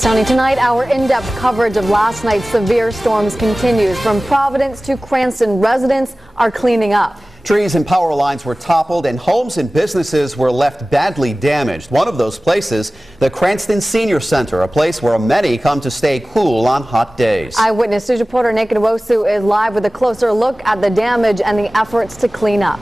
County tonight, our in-depth coverage of last night's severe storms continues. From Providence to Cranston, residents are cleaning up. Trees and power lines were toppled and homes and businesses were left badly damaged. One of those places, the Cranston Senior Center, a place where many come to stay cool on hot days. Eyewitness News reporter Naka Nwosu is live with a closer look at the damage and the efforts to clean up.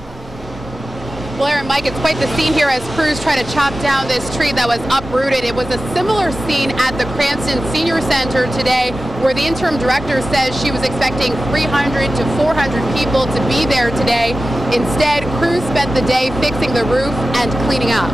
Blair and Mike, it's quite the scene here as crews try to chop down this tree that was uprooted. It was a similar scene at the Cranston Senior Center today where the interim director says she was expecting 300 to 400 people to be there today. Instead, crews spent the day fixing the roof and cleaning up.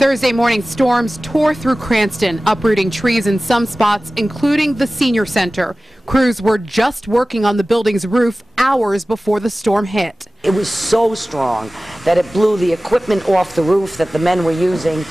Thursday morning storms tore through Cranston, uprooting trees in some spots, including the senior center. Crews were just working on the building's roof hours before the storm hit. It was so strong that it blew the equipment off the roof that the men were using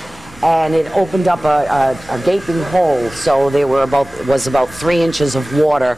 and it opened up a, a, a, gaping hole. So there were about was about three inches of water,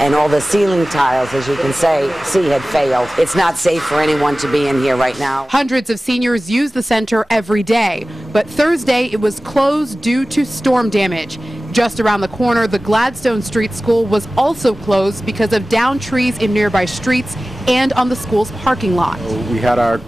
and all the ceiling tiles, as you can say, see, had failed. It's not safe for anyone to be in here right now. Hundreds of seniors use the center every day, but Thursday it was closed due to storm damage. Just around the corner, the Gladstone Street School was also closed because of downed trees in nearby streets and on the school's parking lot. We had our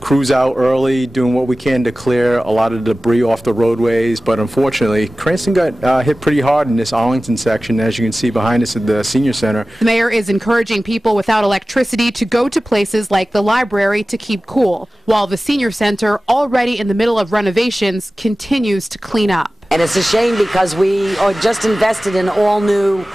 crews out early doing what we can to clear a lot of debris off the roadways, but unfortunately, Cranston got uh, hit pretty hard in this Arlington section, as you can see behind us at the senior center. The mayor is encouraging people without electricity to go to places like the library to keep cool, while the senior center, already in the middle of renovations, continues to clean up. And it's a shame because we are just invested in all new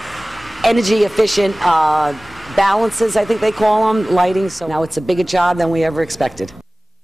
energy efficient uh, balances, I think they call them, lighting. So now it's a bigger job than we ever expected.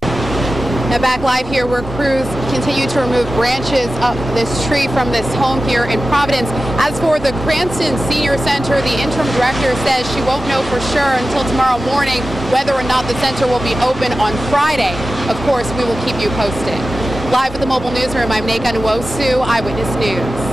Now back live here where crews continue to remove branches of this tree from this home here in Providence. As for the Cranston Senior Center, the interim director says she won't know for sure until tomorrow morning whether or not the center will be open on Friday. Of course, we will keep you posted. Live at the mobile newsroom, I'm Naka Nwosu, Eyewitness News.